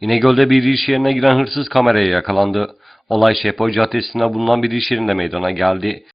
İnegöl'de bir iş yerine giren hırsız kameraya yakalandı. Olay Şepoy Caddesi'nde bulunan bir iş yerinde meydana geldi.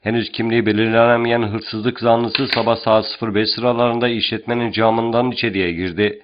Henüz kimliği belirlenemeyen hırsızlık zanlısı sabah saat 05 sıralarında işletmenin camından içeriye girdi.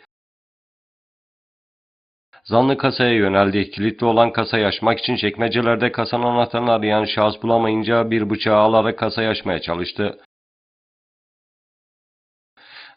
Zanlı kasaya yöneldi. Kilitli olan kasayı açmak için çekmecelerde kasanın anahtarını arayan şahıs bulamayınca bir bıçağı alarak kasayı açmaya çalıştı.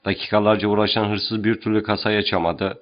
Dakikalarca uğraşan hırsız bir türlü kasayı açamadı.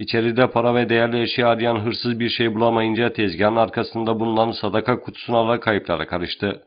İçeride para ve değerli eşya arayan hırsız bir şey bulamayınca tezgahın arkasında bulunan sadaka kutusunu alarak kayıplara karıştı.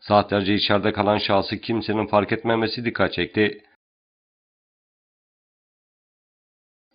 Saatlerce içeride kalan şahsı kimsenin fark etmemesi dikkat çekti.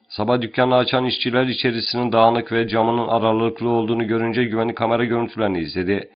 Sabah dükkanı açan işçiler içerisinin dağınık ve camının aralıklı olduğunu görünce güvenlik kamera görüntülerini izledi.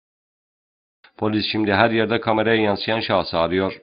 Polis şimdi her yerde kameraya yansıyan şahsı arıyor.